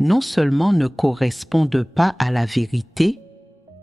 non seulement ne correspondent pas à la vérité,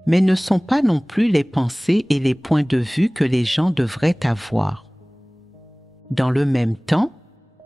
mais ne sont pas non plus les pensées et les points de vue que les gens devraient avoir. Dans le même temps,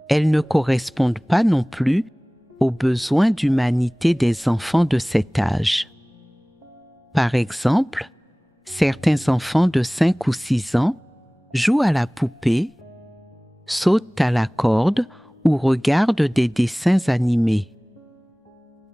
elles ne correspondent pas non plus aux besoins d'humanité des enfants de cet âge. Par exemple, certains enfants de 5 ou 6 ans jouent à la poupée, sautent à la corde ou regardent des dessins animés.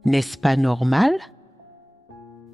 N'est-ce pas normal?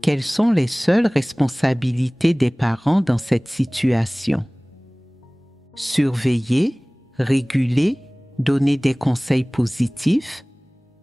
Quelles sont les seules responsabilités des parents dans cette situation? Surveiller, réguler, donner des conseils positifs,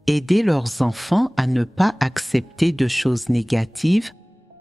aider leurs enfants à ne pas accepter de choses négatives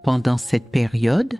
pendant cette période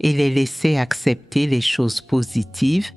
et les laisser accepter les choses positives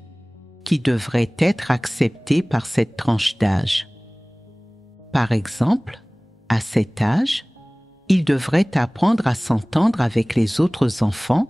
qui devraient être acceptées par cette tranche d'âge. Par exemple, à cet âge, ils devraient apprendre à s'entendre avec les autres enfants,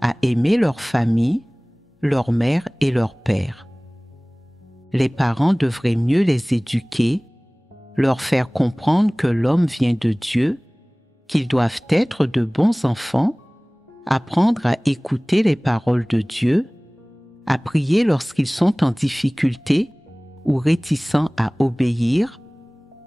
à aimer leur famille, leur mère et leur père. Les parents devraient mieux les éduquer, leur faire comprendre que l'homme vient de Dieu, qu'ils doivent être de bons enfants apprendre à écouter les paroles de Dieu, à prier lorsqu'ils sont en difficulté ou réticents à obéir,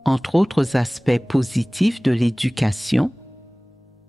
entre autres aspects positifs de l'éducation.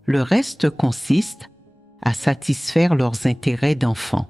Le reste consiste à satisfaire leurs intérêts d'enfants.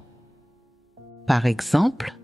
Par exemple,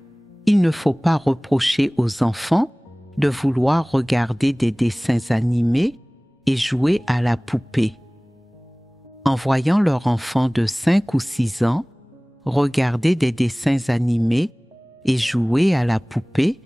il ne faut pas reprocher aux enfants de vouloir regarder des dessins animés et jouer à la poupée en voyant leur enfant de 5 ou 6 ans regarder des dessins animés et jouer à la poupée,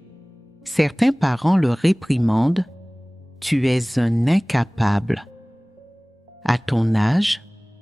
certains parents le réprimandent Tu es un incapable. À ton âge,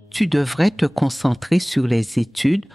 tu devrais te concentrer sur les études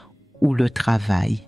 ou le travail.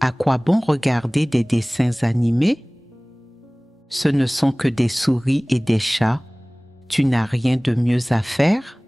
À quoi bon regarder des dessins animés? Ce ne sont que des souris et des chats. Tu n'as rien de mieux à faire?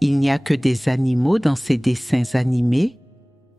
Il n'y a que des animaux dans ces dessins animés.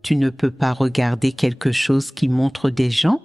Tu ne peux pas regarder quelque chose qui montre des gens?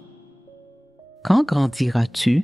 Quand grandiras-tu?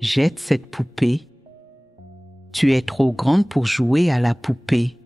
Jette cette poupée. Tu es trop grande pour jouer à la poupée.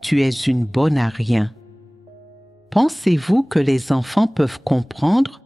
Tu es une bonne à rien. Pensez-vous que les enfants peuvent comprendre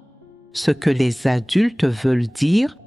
ce que les adultes veulent dire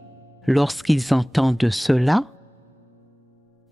lorsqu'ils entendent cela?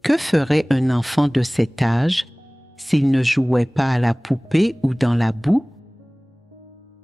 Que ferait un enfant de cet âge s'il ne jouait pas à la poupée ou dans la boue?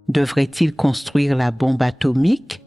Devrait-il construire la bombe atomique?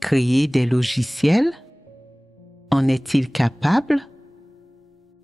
Créer des logiciels? En est-il capable?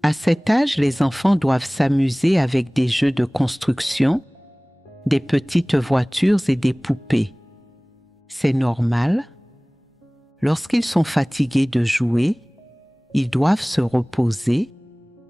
À cet âge, les enfants doivent s'amuser avec des jeux de construction, des petites voitures et des poupées. C'est normal. Lorsqu'ils sont fatigués de jouer, ils doivent se reposer,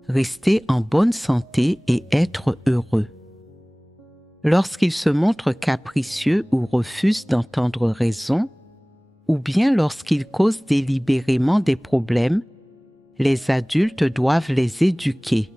rester en bonne santé et être heureux. Lorsqu'ils se montrent capricieux ou refusent d'entendre raison, ou bien lorsqu'ils causent délibérément des problèmes, les adultes doivent les éduquer.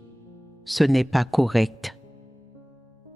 Ce n'est pas correct.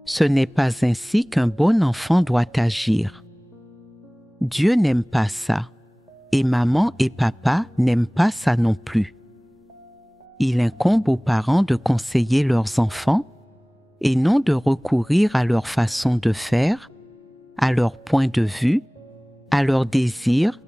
Ce n'est pas ainsi qu'un bon enfant doit agir. Dieu n'aime pas ça, et maman et papa n'aiment pas ça non plus. Il incombe aux parents de conseiller leurs enfants et non de recourir à leur façon de faire, à leur point de vue, à leurs désirs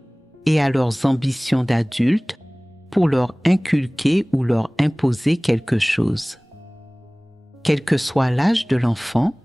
et à leurs ambitions d'adultes pour leur inculquer ou leur imposer quelque chose. Quel que soit l'âge de l'enfant,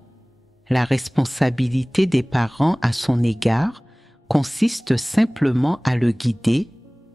la responsabilité des parents à son égard consiste simplement à le guider,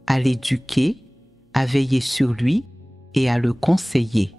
à l'éduquer, à veiller sur lui et à le conseiller.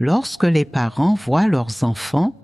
Lorsque les parents voient leurs enfants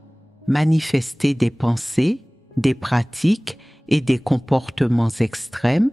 manifester des pensées, des pratiques et des comportements extrêmes,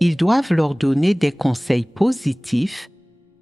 ils doivent leur donner des conseils positifs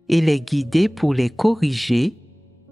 et les guider pour les corriger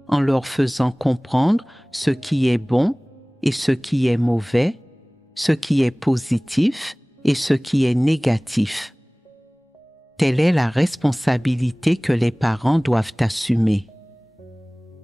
en leur faisant comprendre ce qui est bon et ce qui est mauvais, ce qui est positif et ce qui est négatif. Telle est la responsabilité que les parents doivent assumer.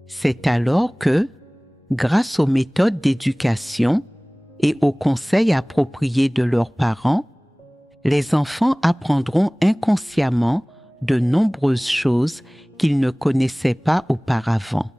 C'est alors que, grâce aux méthodes d'éducation et aux conseils appropriés de leurs parents, les enfants apprendront inconsciemment de nombreuses choses qu'ils ne connaissaient pas auparavant.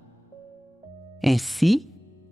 Ainsi,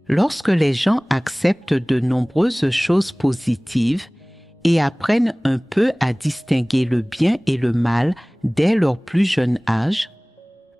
lorsque les gens acceptent de nombreuses choses positives et apprennent un peu à distinguer le bien et le mal dès leur plus jeune âge,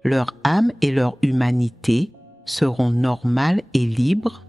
leur âme et leur humanité seront normales et libres,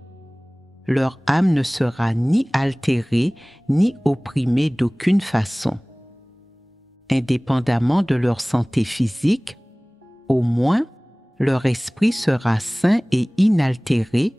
leur âme ne sera ni altérée ni opprimée d'aucune façon. Indépendamment de leur santé physique, au moins leur esprit sera sain et inaltéré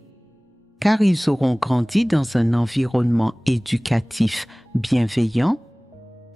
car ils auront grandi dans un environnement éducatif bienveillant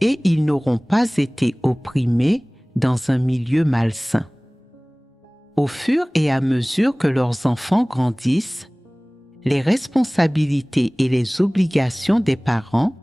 et ils n'auront pas été opprimés dans un milieu malsain. Au fur et à mesure que leurs enfants grandissent, les responsabilités et les obligations des parents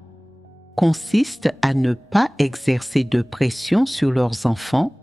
consistent à ne pas exercer de pression sur leurs enfants,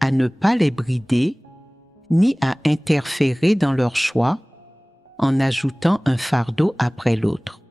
à ne pas les brider, ni à interférer dans leurs choix en ajoutant un fardeau après l'autre.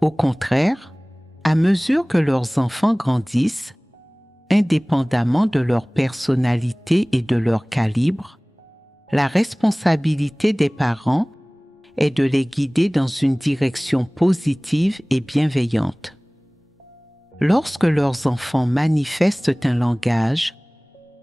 Au contraire, à mesure que leurs enfants grandissent, indépendamment de leur personnalité et de leur calibre, la responsabilité des parents est de les guider dans une direction positive et bienveillante. Lorsque leurs enfants manifestent un langage,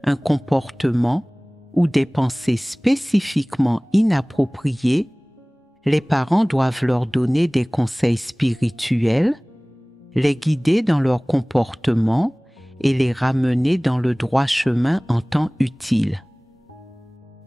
un comportement ou des pensées spécifiquement inappropriées, les parents doivent leur donner des conseils spirituels, les guider dans leur comportement et les ramener dans le droit chemin en temps utile.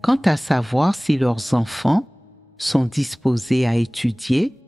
Quant à savoir si leurs enfants sont disposés à étudier,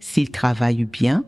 s'ils travaillent bien,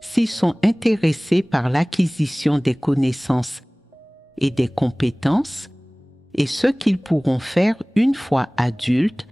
s'ils sont intéressés par l'acquisition des connaissances et des compétences, et ce qu'ils pourront faire une fois adultes,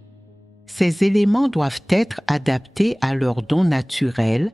ces éléments doivent être adaptés à leurs dons naturels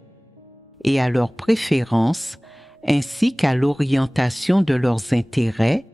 et à leurs préférences ainsi qu'à l'orientation de leurs intérêts,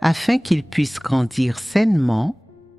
afin qu'ils puissent grandir sainement,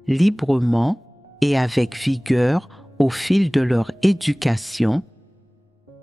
librement et avec vigueur au fil de leur éducation.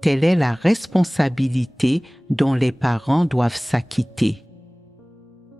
Telle est la responsabilité dont les parents doivent s'acquitter.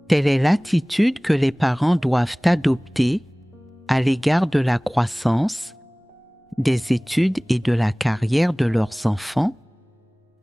Telle est l'attitude que les parents doivent adopter à l'égard de la croissance, des études et de la carrière de leurs enfants,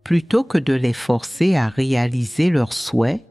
plutôt que de les forcer à réaliser leurs souhaits,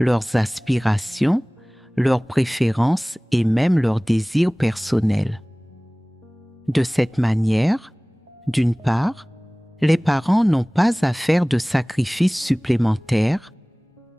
leurs aspirations, leurs préférences et même leurs désirs personnels. De cette manière, d'une part, les parents n'ont pas à faire de sacrifices supplémentaires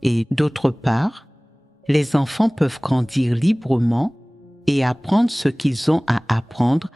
et d'autre part, les enfants peuvent grandir librement et apprendre ce qu'ils ont à apprendre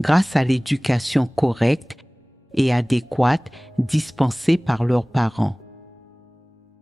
grâce à l'éducation correcte et adéquate dispensée par leurs parents.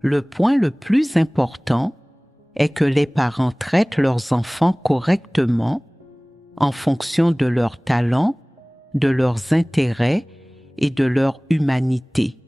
Le point le plus important est que les parents traitent leurs enfants correctement en fonction de leurs talents, de leurs intérêts et de leur humanité.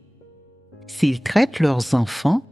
S'ils traitent leurs enfants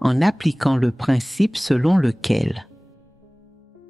en appliquant le principe selon lequel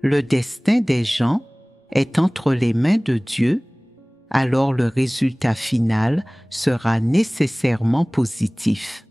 le destin des gens est entre les mains de Dieu, alors le résultat final sera nécessairement positif.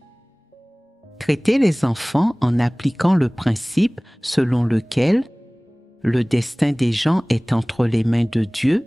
Traiter les enfants en appliquant le principe selon lequel le destin des gens est entre les mains de Dieu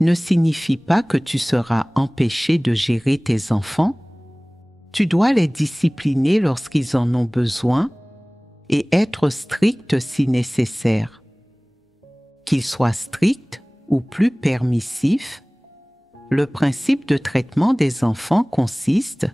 ne signifie pas que tu seras empêché de gérer tes enfants. Tu dois les discipliner lorsqu'ils en ont besoin et être strict si nécessaire. Qu'ils soient stricts ou plus permissifs, le principe de traitement des enfants consiste,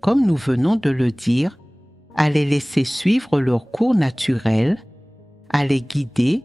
comme nous venons de le dire, à les laisser suivre leur cours naturel, à les guider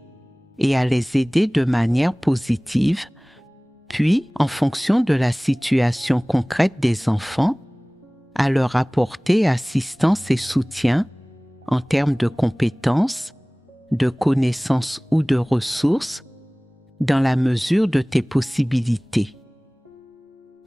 et à les aider de manière positive, puis, en fonction de la situation concrète des enfants, à leur apporter assistance et soutien en termes de compétences, de connaissances ou de ressources dans la mesure de tes possibilités.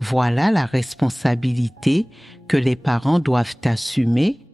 Voilà la responsabilité que les parents doivent assumer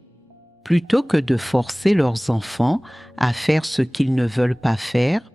plutôt que de forcer leurs enfants à faire ce qu'ils ne veulent pas faire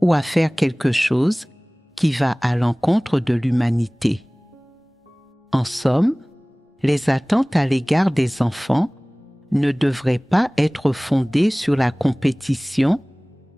ou à faire quelque chose qui va à l'encontre de l'humanité. En somme, les attentes à l'égard des enfants ne devraient pas être fondées sur la compétition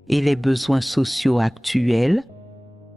et les besoins sociaux actuels,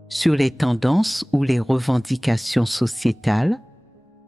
sur les tendances ou les revendications sociétales,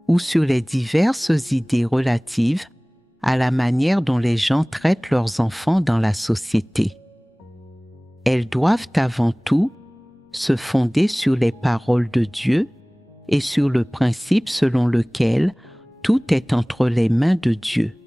ou sur les diverses idées relatives à la manière dont les gens traitent leurs enfants dans la société. Elles doivent avant tout se fonder sur les paroles de Dieu et sur le principe selon lequel tout est entre les mains de Dieu.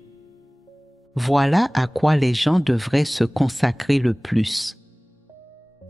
Voilà à quoi les gens devraient se consacrer le plus.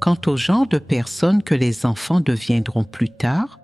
Quant au genre de personnes que les enfants deviendront plus tard,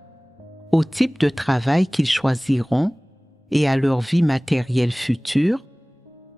au type de travail qu'ils choisiront et à leur vie matérielle future,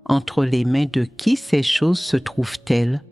entre les mains de qui ces choses se trouvent-elles?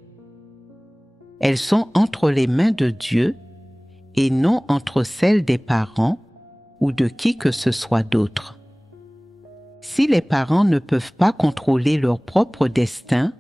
Elles sont entre les mains de Dieu et non entre celles des parents ou de qui que ce soit d'autre. Si les parents ne peuvent pas contrôler leur propre destin,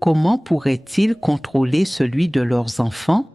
comment pourraient-ils contrôler celui de leurs enfants?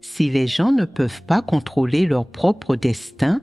Si les gens ne peuvent pas contrôler leur propre destin,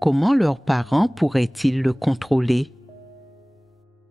comment leurs parents pourraient-ils le contrôler?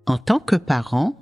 En tant que parents,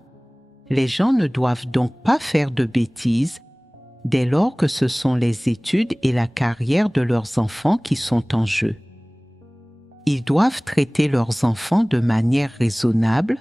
les gens ne doivent donc pas faire de bêtises dès lors que ce sont les études et la carrière de leurs enfants qui sont en jeu ils doivent traiter leurs enfants de manière raisonnable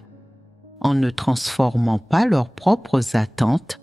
en ne transformant pas leurs propres attentes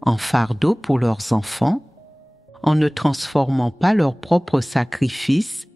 en fardeau pour leurs enfants, en ne transformant pas leurs propres sacrifices,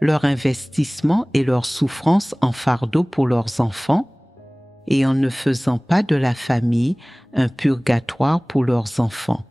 leur investissement et leurs souffrances en fardeau pour leurs enfants, et en ne faisant pas de la famille un purgatoire pour leurs enfants.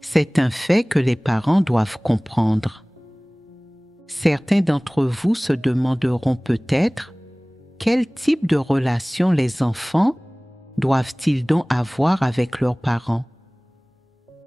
C'est un fait que les parents doivent comprendre. Certains d'entre vous se demanderont peut-être quel type de relation les enfants doivent-ils donc avoir avec leurs parents?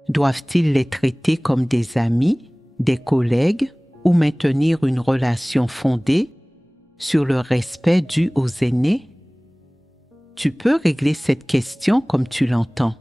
Doivent-ils les traiter comme des amis, des collègues ou maintenir une relation fondée sur le respect dû aux aînés? Tu peux régler cette question comme tu l'entends.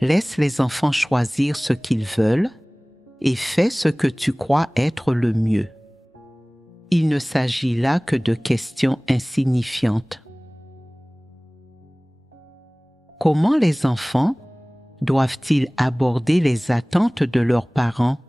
Laisse les enfants choisir ce qu'ils veulent et fais ce que tu crois être le mieux. Il ne s'agit là que de questions insignifiantes. Comment les enfants doivent-ils aborder les attentes de leurs parents?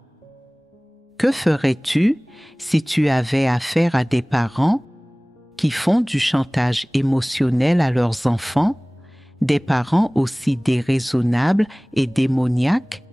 Que ferais-tu si tu avais affaire à des parents qui font du chantage émotionnel à leurs enfants, des parents aussi déraisonnables et démoniaques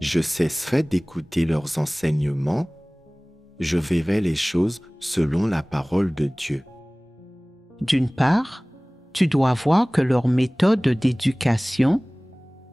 Je cesserai d'écouter leurs enseignements, je verrai les choses selon la parole de Dieu. D'une part, tu dois voir que leurs méthodes d'éducation,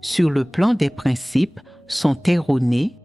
sur le plan des principes, sont erronées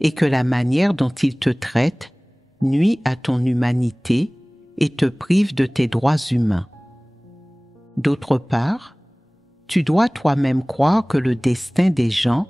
et que la manière dont ils te traitent nuit à ton humanité et te prive de tes droits humains. D'autre part, tu dois toi-même croire que le destin des gens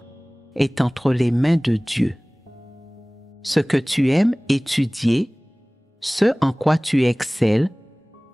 est entre les mains de Dieu. Ce que tu aimes étudier, ce en quoi tu excelles,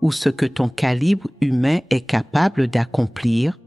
ou ce que ton calibre humain est capable d'accomplir,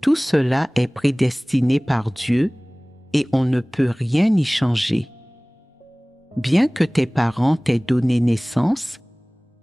tout cela est prédestiné par Dieu et on ne peut rien y changer. Bien que tes parents t'aient donné naissance,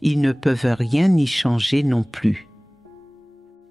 ils ne peuvent rien y changer non plus.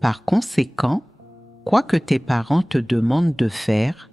Par conséquent, quoi que tes parents te demandent de faire,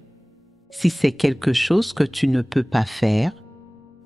si c'est quelque chose que tu ne peux pas faire,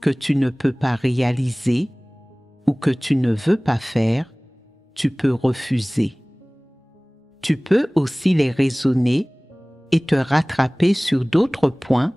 que tu ne peux pas réaliser ou que tu ne veux pas faire, tu peux refuser. Tu peux aussi les raisonner et te rattraper sur d'autres points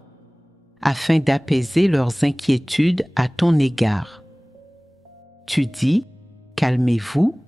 afin d'apaiser leurs inquiétudes à ton égard. Tu dis, calmez-vous,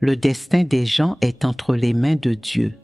le destin des gens est entre les mains de Dieu.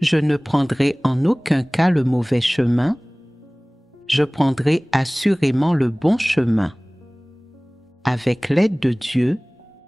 Je ne prendrai en aucun cas le mauvais chemin, je prendrai assurément le bon chemin. Avec l'aide de Dieu,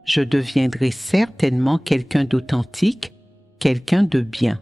je deviendrai certainement quelqu'un d'authentique, quelqu'un de bien.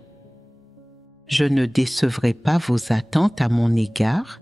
Je ne décevrai pas vos attentes à mon égard,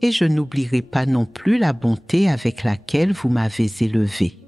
et je n'oublierai pas non plus la bonté avec laquelle vous m'avez élevé.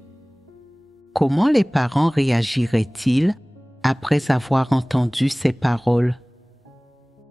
Comment les parents réagiraient-ils après avoir entendu ces paroles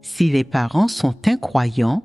Si les parents sont incroyants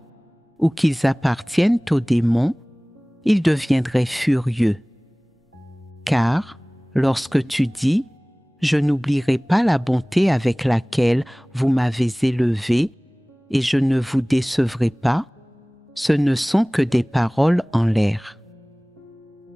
ou qu'ils appartiennent aux démons, ils deviendraient furieux. Car lorsque tu dis je n'oublierai pas la bonté avec laquelle vous m'avez élevé et je ne vous décevrai pas, ce ne sont que des paroles en l'air.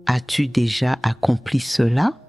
As-tu déjà accompli cela?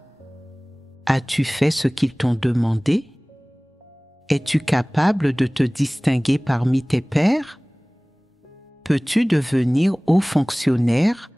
As-tu fait ce qu'ils t'ont demandé? Es-tu capable de te distinguer parmi tes pairs? Peux-tu devenir haut fonctionnaire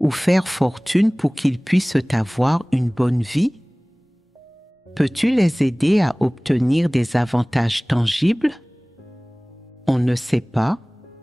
ou faire fortune pour qu'ils puissent avoir une bonne vie? Peux-tu les aider à obtenir des avantages tangibles? On ne sait pas.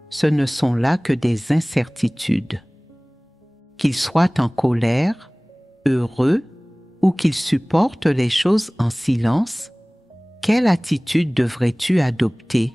Ce ne sont là que des incertitudes. Qu'ils soient en colère, heureux ou qu'ils supportent les choses en silence, quelle attitude devrais-tu adopter?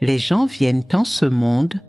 Les gens viennent en ce monde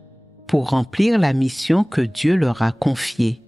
pour remplir la mission que Dieu leur a confiée.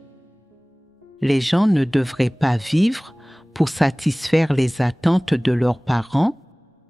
Les gens ne devraient pas vivre pour satisfaire les attentes de leurs parents,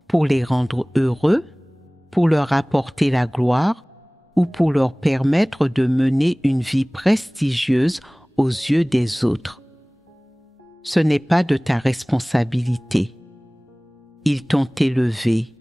pour les rendre heureux pour leur apporter la gloire ou pour leur permettre de mener une vie prestigieuse aux yeux des autres. Ce n'est pas de ta responsabilité. Ils t'ont élevé,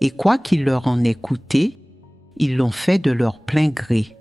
et quoi qu'ils leur en aient coûté, ils l'ont fait de leur plein gré.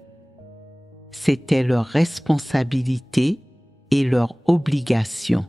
C'était leur responsabilité et leur obligation.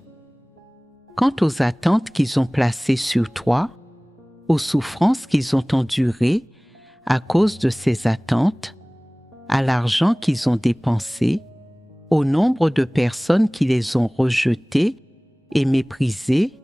Quant aux attentes qu'ils ont placées sur toi, aux souffrances qu'ils ont endurées à cause de ces attentes, à l'argent qu'ils ont dépensé, au nombre de personnes qui les ont rejetées et méprisées,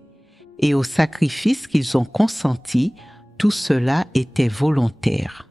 et aux sacrifices qu'ils ont consentis, tout cela était volontaire.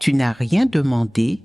Tu n'as rien demandé,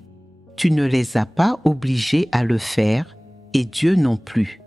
tu ne les as pas obligés à le faire, et Dieu non plus.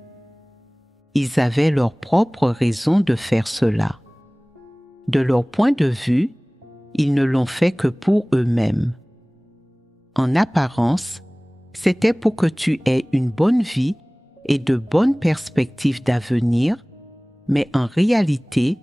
Ils avaient leur propre raison de faire cela. De leur point de vue, ils ne l'ont fait que pour eux-mêmes. En apparence, c'était pour que tu aies une bonne vie et de bonnes perspectives d'avenir, mais en réalité,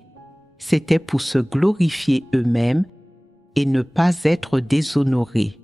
c'était pour se glorifier eux-mêmes et ne pas être déshonorés.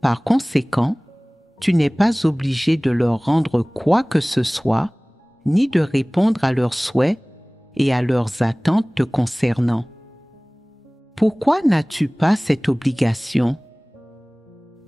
Par conséquent, tu n'es pas obligé de leur rendre quoi que ce soit, ni de répondre à leurs souhaits et à leurs attentes te concernant. Pourquoi n'as-tu pas cette obligation?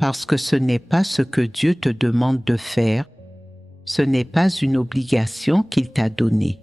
Parce que ce n'est pas ce que Dieu te demande de faire, ce n'est pas une obligation qu'il t'a donnée.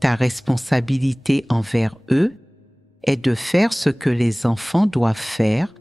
Ta responsabilité envers eux est de faire ce que les enfants doivent faire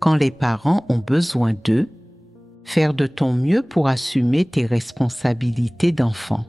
quand les parents ont besoin d'eux, faire de ton mieux pour assumer tes responsabilités d'enfant.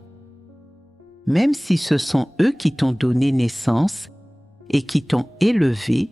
Même si ce sont eux qui t'ont donné naissance et qui t'ont élevé,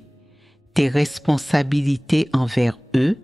tes responsabilités envers eux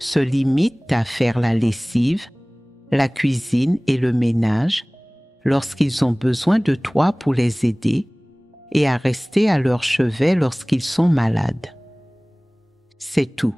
se limitent à faire la lessive, la cuisine et le ménage lorsqu'ils ont besoin de toi pour les aider et à rester à leur chevet lorsqu'ils sont malades. C'est tout.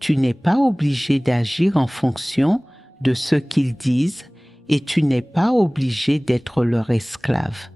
Tu n'es pas obligé d'agir en fonction de ce qu'ils disent et tu n'es pas obligé d'être leur esclave.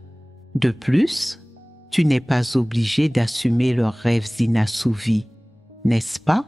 De plus, tu n'es pas obligé d'assumer leurs rêves inassouvis, n'est-ce pas?